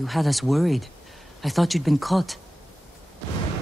You had us worried. I thought you'd been caught.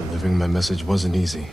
Delivering my message wasn't easy.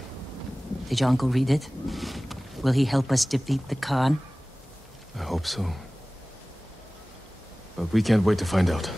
Did your uncle read it? Will he help us defeat the Khan? I hope so. But we can't wait to find out.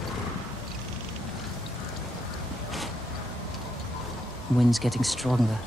Wind's getting stronger.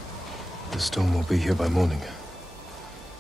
The storm will be here by morning.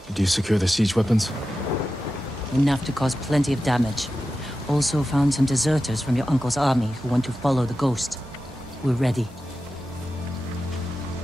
Did you secure the siege weapons? Enough to cause plenty of damage. Also found some deserters from your uncle's army who want to follow the ghost. We're ready.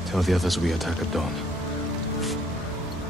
Tell the others we attack at dawn.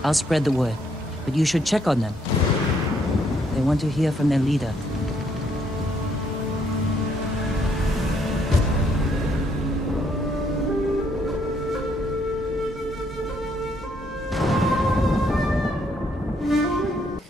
I'll spread the word, but you should check on them. They want to hear from their leader.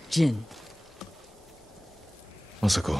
Jin, Masako,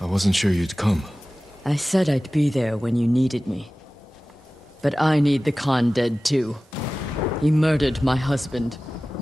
I wasn't sure you'd come. I said I'd be there when you needed me. But I need the Khan dead too. He murdered my husband,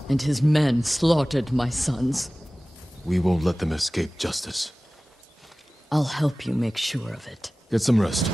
and his men slaughtered my sons. We won't let them escape justice. I'll help you make sure of it. Get some rest.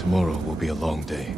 Tomorrow will be a long day.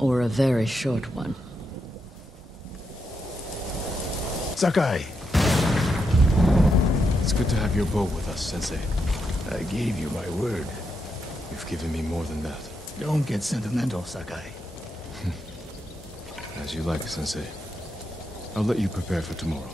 Or a very short one. Sakai, It's good to have your bow with us, Sensei. I gave you my word. You've given me more than that. Don't get sentimental, Sakai. As you like, Sensei. I'll let you prepare for tomorrow.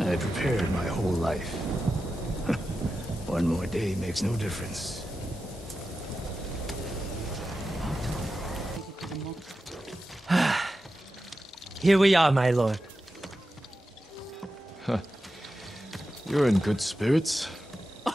I prepared my whole life. One more day makes no difference. Here we are, my lord. You're in good spirits.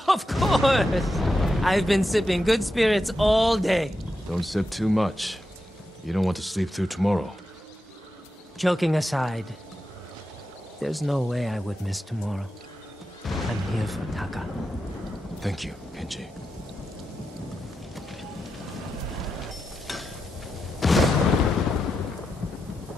Of course! I've been sipping good spirits all day. Don't sip too much. You don't want to sleep through tomorrow. Joking aside, there's no way I would miss tomorrow. I'm here for Taka. Thank you, Kenji.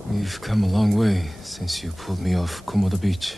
We've come a long way since you pulled me off Komoda Beach.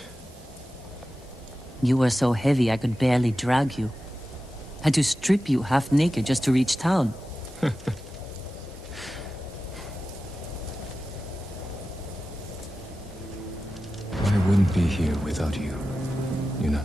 You were so heavy I could barely drag you. Had to strip you half naked just to reach town. I wouldn't be here without you, you know.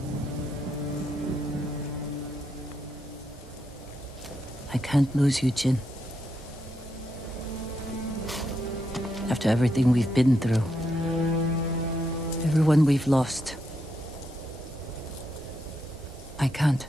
I can't lose you, Jin. After everything we've been through. Everyone we've lost. I can't.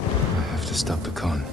I have to stop the Khan.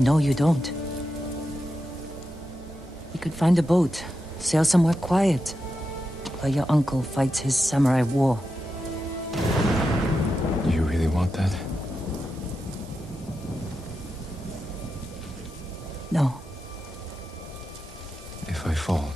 No, you don't. We could find a boat, sail somewhere quiet, while your uncle fights his samurai war. Do you really want that? No, If I fall,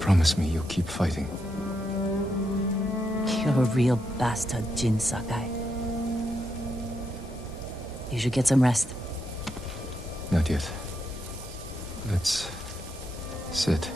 promise me you'll keep fighting. You're a real bastard, Jin Sakai. You should get some rest. Not yet. Let's sit.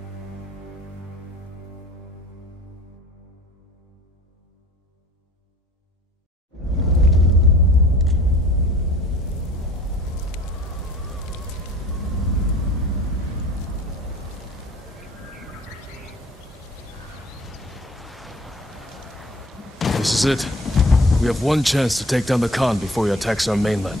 This is it. We have one chance to take down the Khan before he attacks our mainland.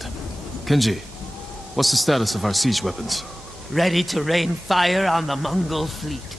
Kenji, what's the status of our siege weapons? Ready to rain fire on the Mongol fleet.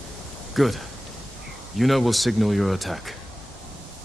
Good. Yuna will signal your attack.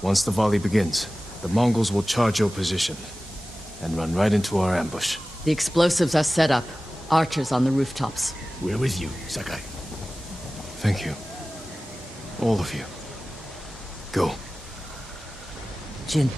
Once the volley begins, the Mongols will charge your position and run right into our ambush. The explosives are set up. Archers on the rooftops. We're with you, Sakai. Thank you. All of you. Go. Jin,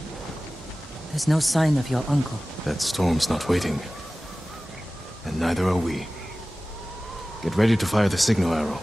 there's no sign of your uncle. That storm's not waiting. And neither are we. Get ready to fire the signal arrow.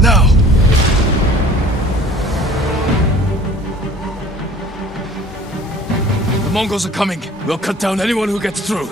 Now! The Mongols are coming. We'll cut down anyone who gets through.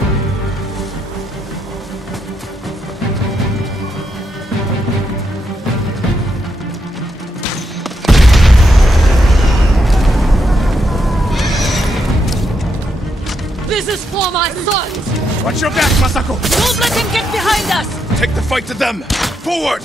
Watch your back, Masako! Don't let him get behind us! Take the fight to them! Forward!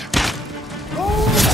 More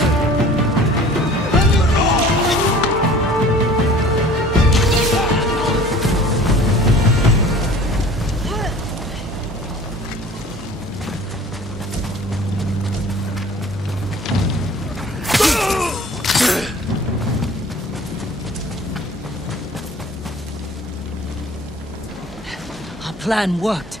plan worked.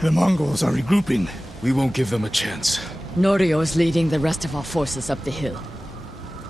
The Mongols are regrouping. We won't give them a chance. Norio is leading the rest of our forces up the hill.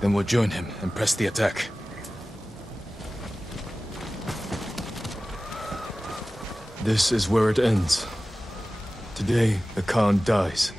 Then we'll join him and press the attack. This is where it ends. Today, the Khan dies.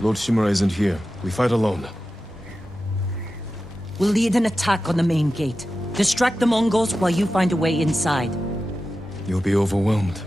Lord Shimura isn't here. We fight alone. We'll lead an attack on the main gate. Distract the Mongols while you find a way inside. You'll be overwhelmed.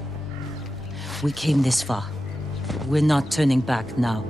We came this far. We're not turning back now.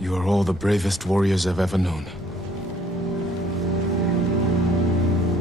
You are all the bravest warriors I've ever known.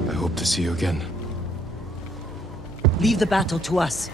I hope to see you again. Leave the battle to us.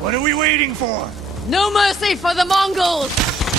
What are we waiting for? No mercy for the Mongols!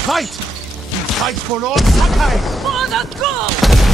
Fight! Fight for Lord Sakai! For the goal!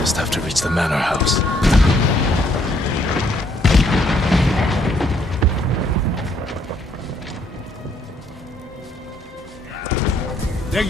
Just have to reach the manor house.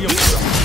all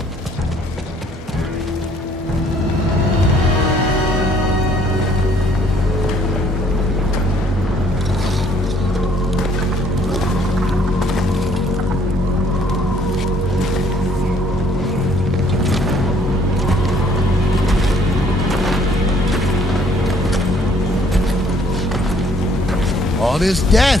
this death.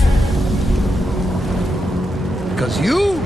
Because you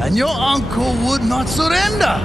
and your uncle would not surrender.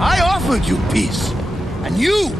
I offered you peace, and you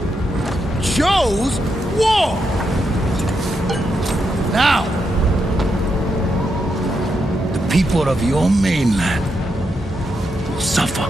chose war. Now, the people of your mainland will suffer.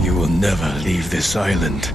You will never leave this island.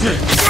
You're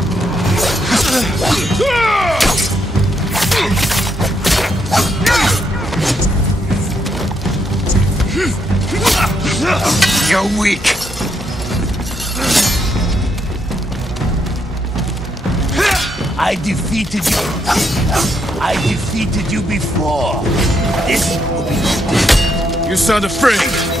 sound afraid.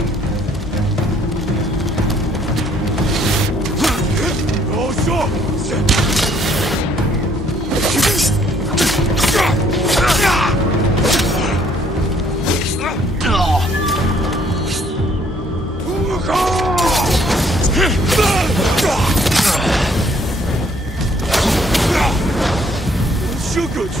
Different.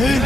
You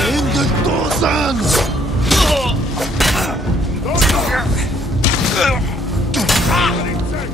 sound afraid!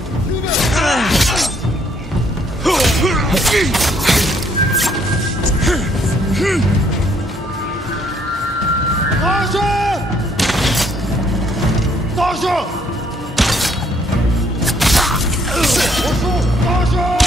Finish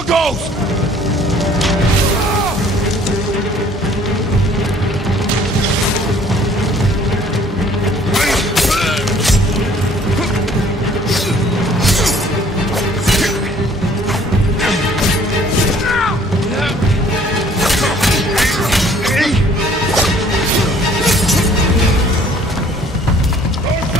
ghost.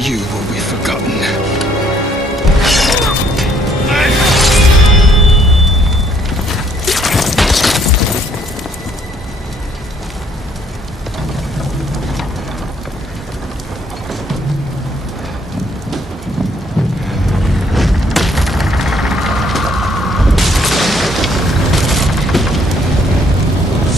You will be forgotten.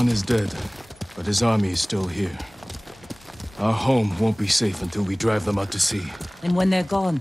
Khan is dead, but his army is still here. Our home won't be safe until we drive them out to sea. And when they're gone,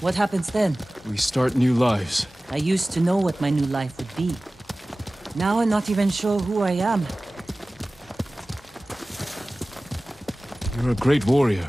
What happens then? We start new lives. I used to know what my new life would be. Now I'm not even sure who I am. You're a great warrior.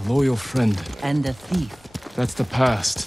A loyal friend. And a thief. That's the past.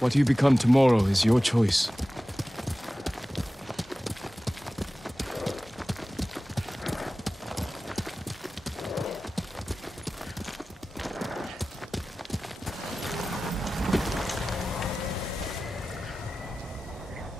What you become tomorrow is your choice.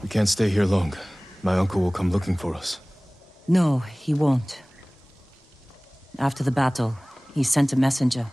We can't stay here long. My uncle will come looking for us. No, he won't. After the battle, he sent a messenger.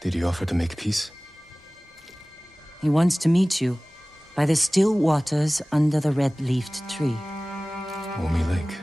Did he offer to make peace? He wants to meet you by the still waters under the red-leafed tree. Omi Lake.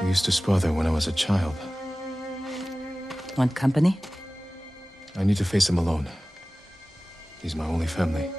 We used to spar there when I was a child. Want company? I need to face him alone. He's my only family.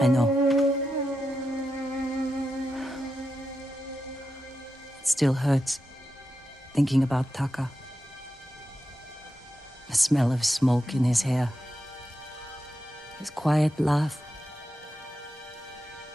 I know. It still hurts thinking about Taka. The smell of smoke in his hair. His quiet laugh.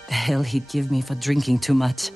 The hell he'd give me for drinking too much.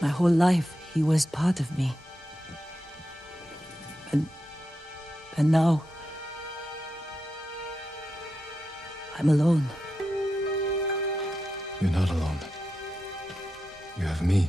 My whole life, he was part of me. And. and now. I'm alone. You're not alone. You have me.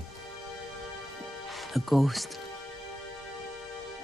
A ghost.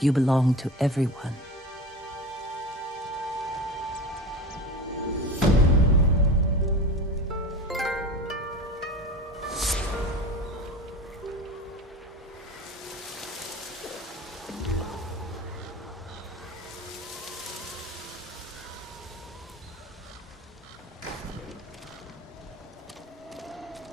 You belong to everyone.